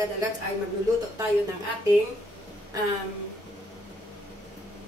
kadadalag ay magluluto tayo ng ating um,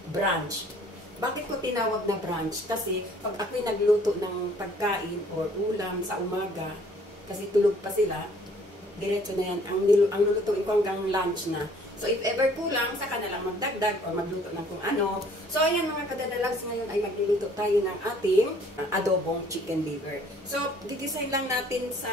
brunch. Bakit ko tinawag na brunch? Kasi pag ako'y nagluto ng pagkain or ulam sa umaga, kasi tulog pa sila, diretso na yan. Ang, ang lulutuin ko hanggang lunch na. So if ever kulang, saka na lang magdagdag or magluto ng kung ano. So ayan mga kadadalags, ngayon ay magluluto tayo ng ating uh, adobong chicken liver. So didesign lang natin sa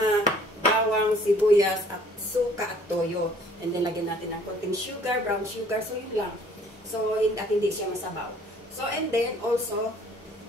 bawang, sibuyas at suka at toyo. And then lagyan natin ng konting sugar, brown sugar. So yun lang. So at hindi siya masabaw. So and then also,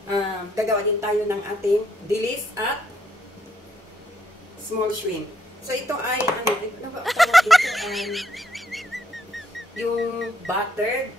uh, gagawa din tayo ng ating dilis at small shrimp. So ito ay, ano, ito? Um, yung butter,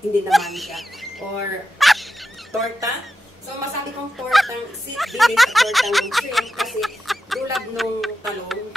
hindi naman siya. Or torta. So masabi kong tortang sit dilis at tortang shrimp kasi tulad nung talong,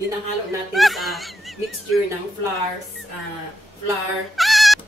yun ang halo natin sa mixture ng flours, uh, flour,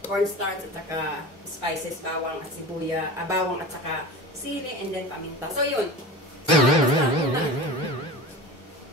cornstarch at saka spices, bawang at sibuya, ah, bawang at saka sili and then paminta. So yun. So,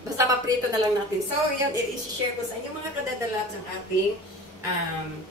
basta, maprito na lang natin. So yun, i-share ko sa inyo mga kadadalat ang ating um,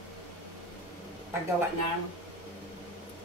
paggawa ng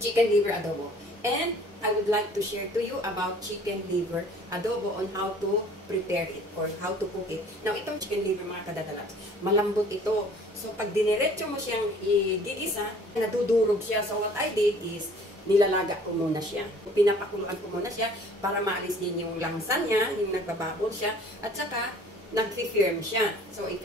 chicken liver adobo. And I would like to share to you about chicken liver adobo on how to prepare it or how to cook it. Now, itong chicken liver mga kadadalat, malambot ito. So, pag diniretso mo siyang igigisa, nadudurog siya. So, what I did is, nilalaga ko muna siya. Pinapakuluan ko muna siya para maalis din yung langsa niya, yung nagbababol siya, at saka nag-firm siya. So, if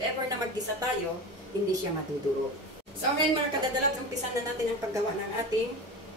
ever na maggisa tayo, hindi siya matudurog. So, ngayon mga kadadalat, umpisan na natin ang paggawa ng ating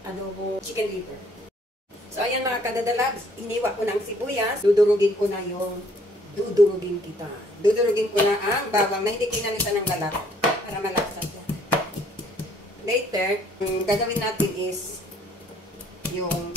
adobo chicken liver. So, ayan mga kadadalag, iniwa ko ng sibuyas. Dudurugin ko na yung dudurugin kita. Dudurugin ko na ang bawang na hindi kinalita ng balat para malaksa siya. Later, ang gagawin natin is yung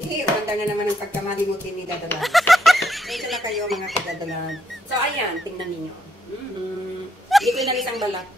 ihihanda na naman ang pagkamalimutin ni dadalag. Dito na kayo mga kadadalag. So, ayan, tingnan ninyo. Mm-hmm. Hindi ko inalis ang balat.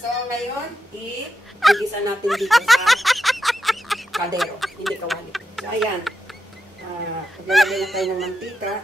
So, ngayon, i-igisa natin dito sa kadero, hindi kawali. So, ayan. Uh, Paglalagay na tayo ng mantika.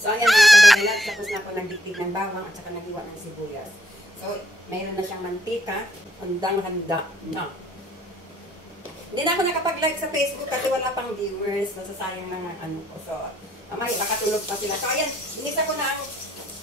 So, ayan mga kadalalat. Tapos na ako nagdiktig ng bawang at saka nagiwa ng sibuyas. So, mayroon na siyang mantika. Handang-handa na. Hindi na ako nakapag-like sa Facebook kasi wala pang viewers. Nasasayang na ng ano ko. So, mamaya nakatulog pa sila. So, ayan. Inisa ko na ang,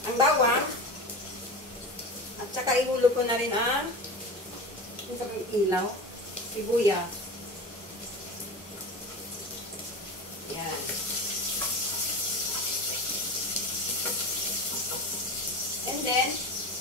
ang bawang. At saka ihulog ko na rin ang ang ilaw sibuyas. Yan. And then,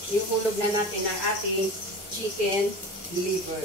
ihulog na natin ang ating chicken liver.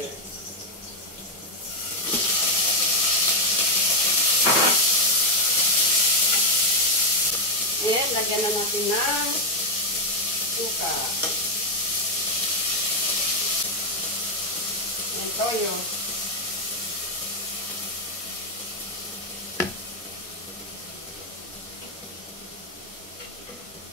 And, lagyan na natin ng suka. And toyo.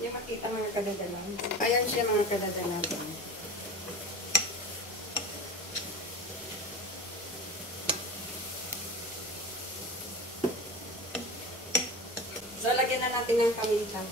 Yung makita mga kadadalan. Ayan siya mga kadadalan. So, lagyan na natin ng paminta.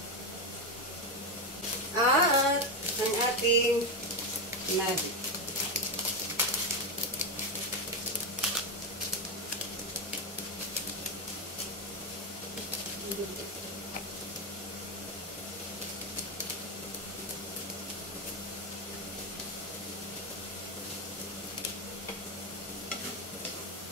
At ang ating magic.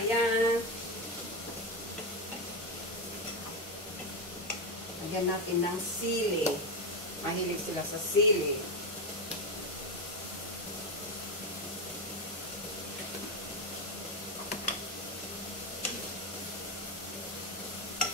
Ayan. Lagyan natin ng sili. Mahilig sila sa sili.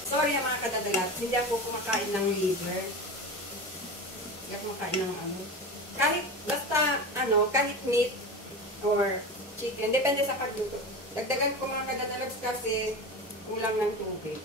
Sorry mga kadadalat, hindi ako kumakain ng liver. Hindi ako kumakain ng ano. Kahit, basta, ano, kahit meat or chicken, depende sa pagluto. Dagdagan ko mga kadadalags kasi kulang ng tubig.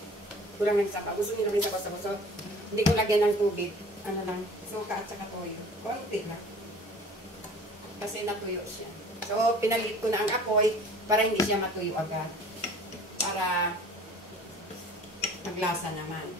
Kulang ng sabaw. Gusto nila may sabaw-sabaw. So, hindi ko lagyan ng tubig. Ano lang, suka at saka toyo. Konti lang. Kasi natuyo siya. So, pinalit ko na ang apoy para hindi siya matuyo agad. Para maglasa naman.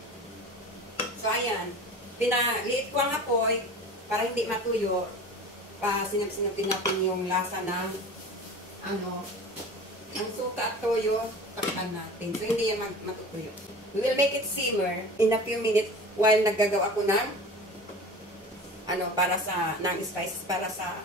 So, ayan. Pinalit ko ang apoy para hindi matuyo. Pa sinap-sinapin natin yung lasa ng ano, ang suka at toyo, takpan natin. So, hindi yan matutuyo. We will make it simmer in a few minutes while naggagawa ko ng ano, para sa, ng spices, para sa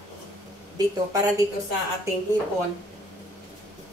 dito, para dito sa ating hipon.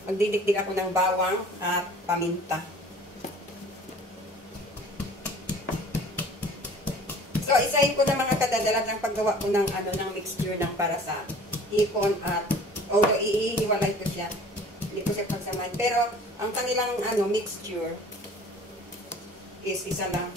Magdidikdik ako ng bawang at paminta. So, isahin ko na mga kadadalag ng paggawa ko ng, ano, ng mixture ng para sa hipon at although iihiwalay ko siya. Hindi ko siya pagsamahin. Pero, ang kanilang ano, mixture is isa lang.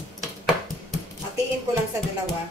Hatiin ko lang sa dalawa.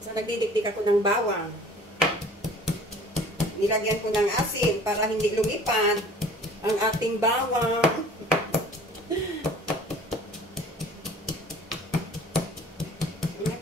So, nagdidikdik ako ng bawang. Nilagyan ko ng asin para hindi lumipad ang ating bawang.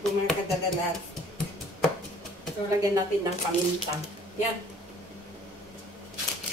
Po mga kadadalat. So, lagyan natin ng paminta. Yan.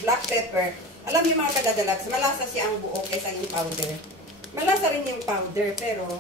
Black pepper. Alam niyo mga kadadalat, malasa siya ang buo kaysa yung powder. Malasa rin yung powder, pero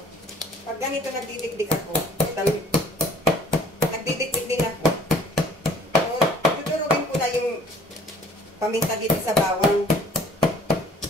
pag ganito nagdidikdik ako, total, nagdidikdik din ako. So, tutulugin ko na yung paminta dito sa bawang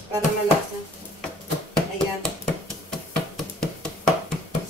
para malasa. Ayan.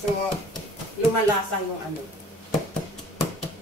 So, lumalasa yung ano,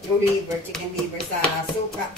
yung liver, chicken liver sa suka.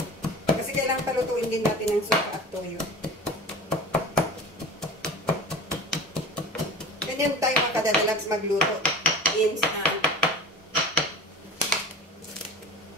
Kasi kailangan palutuin din natin ng suka at toyo. Ganyan tayo mga kadadalags magluto. Instant.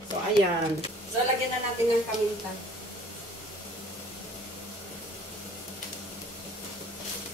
So, ayan. So, lagyan na natin ng kaminta.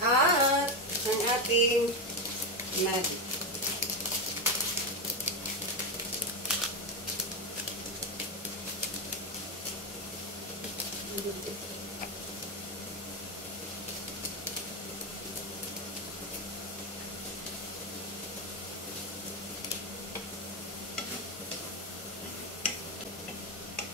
At, ang ating magic.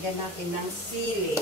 Lagyan natin ng sili.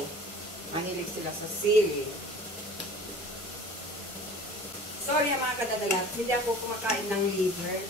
Mahilig sila sa sili. Sorry mga kadadalat, hindi ako kumakain ng liver.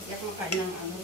Hindi ako kumakain ng ano.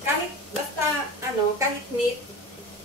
Kahit, basta, ano, kahit meat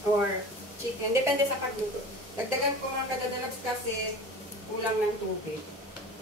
or chicken, depende sa pagluto. Dagdagan ko mga kadadalat kasi kulang ng tubig.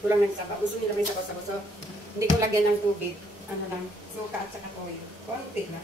Kulang ng sabaw. Gusto nila may sabaw-sabaw. So, hindi ko lagyan ng tubig. Ano lang, suka at saka toyo. Konti na.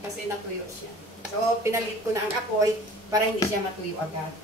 Kasi natuyo siya. So, pinalit ko na ang apoy para hindi siya matuyo agad.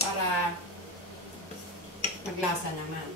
Para maglasa naman.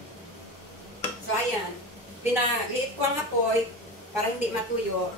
So, ayan. Pinaliit ko ang apoy para hindi matuyo.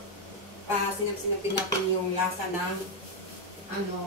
Pa, sinap-sinapin natin yung lasa ng ano,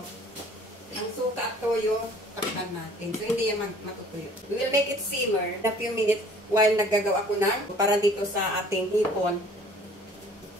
ang suka at toyo, takpan natin. So, hindi yan matutuyo. We will make it simmer in a few minutes while naggagawa ko ng para dito sa ating hipon.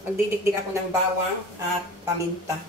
Magdidikdik ako ng bawang at paminta.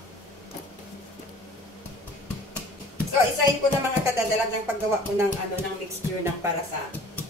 So, isahin ko na mga kadadalan ng paggawa ko ng, ano, ng mixture ng para sa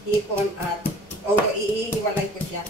hipon at although iihiwalay ko siya.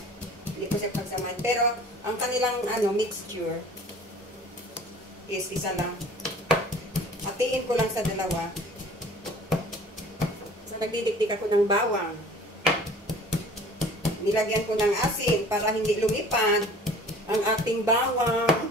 Hindi ko siya pagsamahin. Pero, ang kanilang ano, mixture is isa lang. Hatiin ko lang sa dalawa. So, nagdidikdik ako ng bawang. Nilagyan ko ng asin para hindi lumipad ang ating bawang.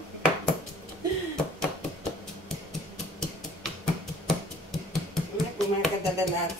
Ayan kadadalat.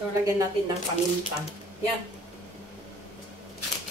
So, lagyan natin ng paminta. Yan.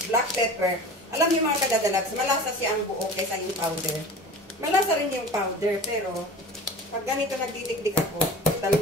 Black pepper. Alam niyo mga kadadalat, malasa siya ang buo kaysa yung powder. Malasa rin yung powder, pero pag ganito nagdidikdik ako, total,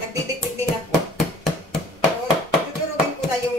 nagdidikdik din ako. So, tutulugin ko na yung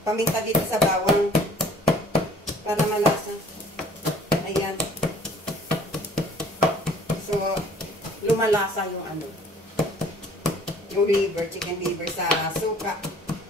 paminta dito sa bawang para malasa. Ayan. So, lumalasa yung ano, yung liver, chicken liver sa suka.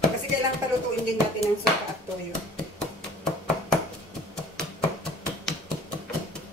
Kasi kailangan palutuin din natin ng suka at toyo.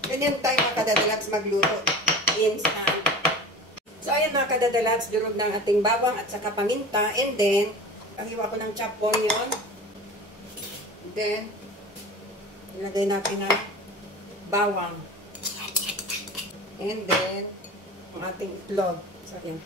Ganyan tayo mga kadadalags magluto. Instant. So, ayan kadadalags, durog ng ating bawang at saka paminta. And then, kahiwa ko ng chop onion. And then, ilagay natin ang bawang. And then, ang ating itlog. So, ayan.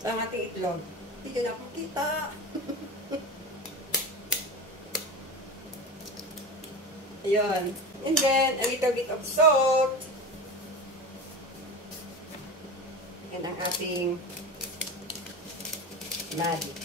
So, ang ating itlog. Hindi na makita. Ayun. And then, a little bit of salt. And ang ating magic.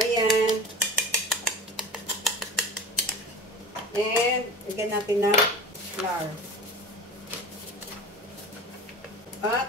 Ayan. And, lagyan natin ng flour. At,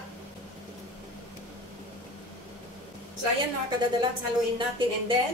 so ayan mga kadadalat, haluin natin and then,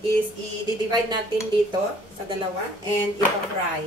is i-divide natin dito sa dalawa and ipa-fry.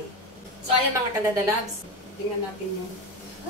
So ayan mga kadadalags, tingnan natin yung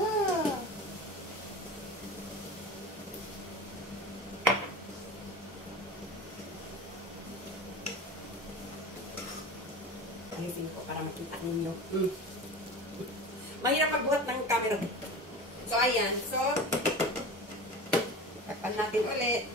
ah, Alisin ko para makita ninyo. Mm. Mahirap magbuhat ng camera. So, ayan. So, takpan natin ulit.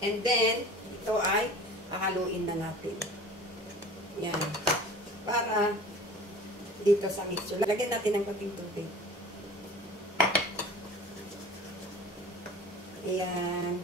And then, ito ay hahaluin na natin. Yan. Para dito sa mixture. Lagyan natin ng konting tubig. Ayan.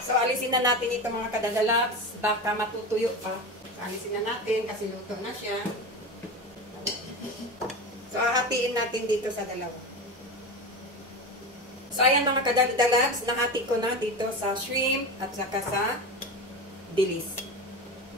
So, alisin na natin ito mga kadadalaps. Baka matutuyo pa. So, alisin na natin kasi luto na siya. Hahatiin natin dito sa dalawa. So, ayan mga kadadalaps. Nahati ko na dito sa shrimp at saka sa dilis.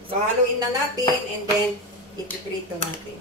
So, haluin na natin and then ipiprito natin.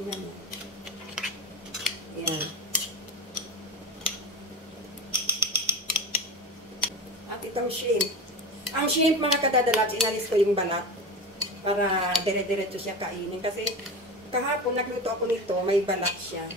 Ayan. Ayan. At itong shrimp. Ang shrimp, mga kadadalaps, inalis ko yung balat para dire-diretso siya kainin. Kasi kahapon nagluto ako nito, may balat siya.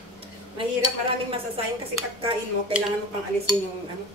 Mahirap, maraming masasayang kasi pagkain mo, kailangan mo pang alisin yung, ano,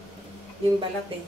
yung balat eh.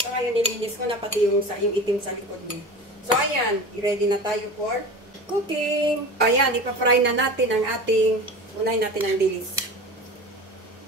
So ngayon, nilinis ko na pati yung, sa, yung itim sa likod niya. So ayan, ready na tayo for cooking. Ayan, ipa-fry na natin ang ating, unahin natin ang dilis.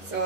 So,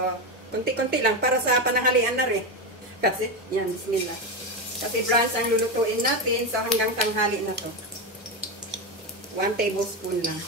konti-konti lang para sa pananghalian na rin. Kasi, yan, bismillah. Kasi browns ang lulutuin natin, so hanggang tanghali na to. 1 tablespoon lang.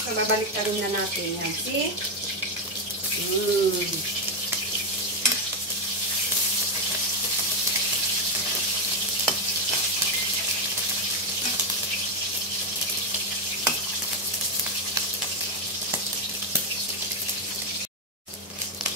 So, babalik ka rin na natin yan. See? Mmm.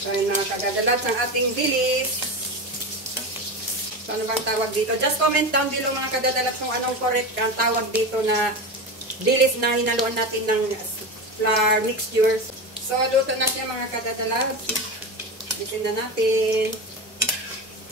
Mga kagadalat ng ating dilis. So, ano bang tawag dito? Just comment down below mga kadadalat kung anong correct ang tawag dito na dilis na hinaluan natin ng flour mixture. So, luto na siya mga kadadalat. Bitin na natin.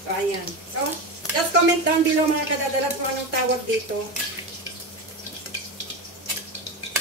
So, ayan. So, just comment down below mga kadadalat kung anong tawag dito.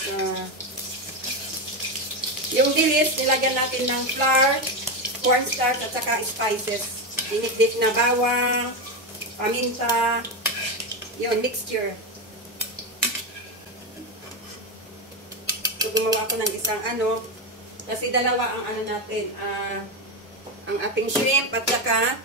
So, yung dilis, nilagyan natin ng flour, cornstarch at saka spices. Dinikdik na bawang, paminta, yun, mixture. So, gumawa ako ng isang ano, kasi dalawa ang ano natin, ah, ang ating shrimp at saka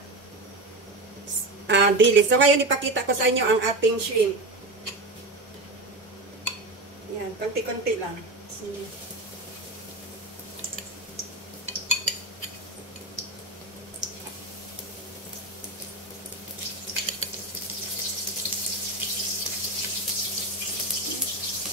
ah, dilis. So, ngayon ipakita ko sa inyo ang ating shrimp. Yan, konti-konti lang. See?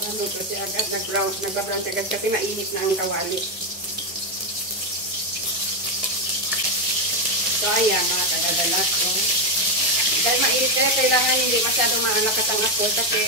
Ano kasi agad nag-brown, nag-brown agad kasi mainit na ang kawali. So ayan mga kadadalas. So, dahil mainit kaya kailangan hindi masyado maalakas ang apoy kasi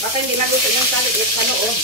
baka hindi maluto yung salit sa loob.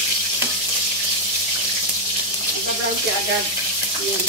Nag-brown siya agad. Ayan.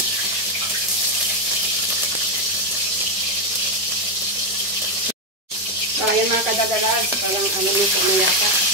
So, ayan mga kadadalag, parang ano mo sa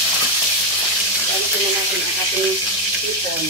Balikin na natin ang ating ipon.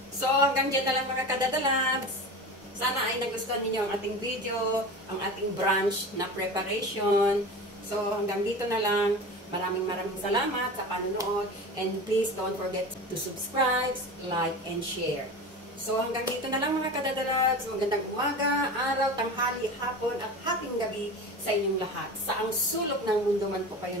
So, hanggang dyan na lang mga kadadalags. Sana ay nagustuhan ninyo ang ating video, ang ating brunch na preparation. So, hanggang dito na lang. Maraming maraming salamat sa panonood. And please don't forget to subscribe, like, and share. So, hanggang dito na lang mga kadadalags. Magandang umaga, araw, tanghali, hapon, at happy gabi sa inyong lahat. Sa ang sulok ng mundo man po kayo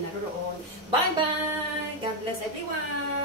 naroon. Bye-bye! God bless everyone!